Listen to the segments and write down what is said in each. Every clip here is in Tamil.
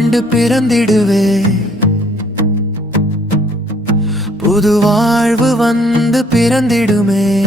ஆண்டு பிறந்திடுவே. புது வாழ்வு வந்து பிறந்திடுமே.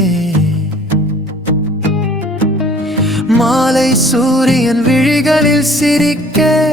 மாலை சூரியன் விழிகளில் சிரிக்க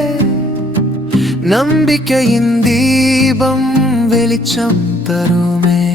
நம்பிக்கையின் தீபம் வெளிச்சம் தருமே.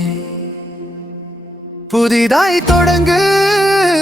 புதிதாய் தொடங்கு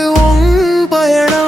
உன் பயணம்.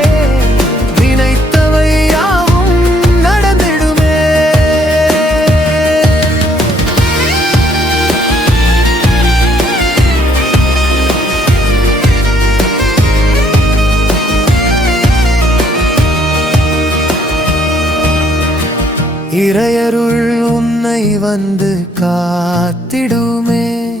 உன்னை வந்து காத்திடுமே.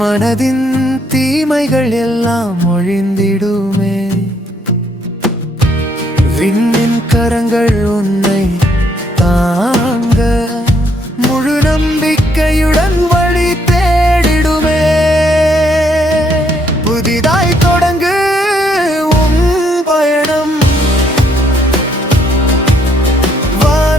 மனதின் தீமைகள் எல்லாம் ஒழிந்திடுமே. விண்ணின் கரங்கள் உன்னை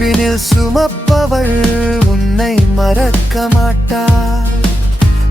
மார்பினில் சுமப்பவள் உன்னை மறக்க மாட்டா.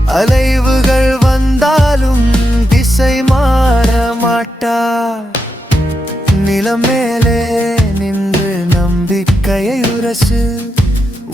அலைவுகள் வந்தாலும் திசை மாற மாட்டா. நிலம் மேலே நின்று நம்பிக்கையை உரசு.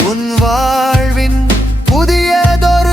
உன் வாழ்வின் புதியதொரு